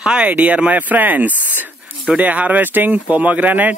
Hi dear my friends, today harvesting pomegranate.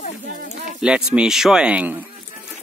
Let's me showing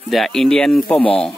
the Indian pomo.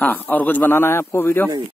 हाँ और कुछ बनाना है आपको वीडियो?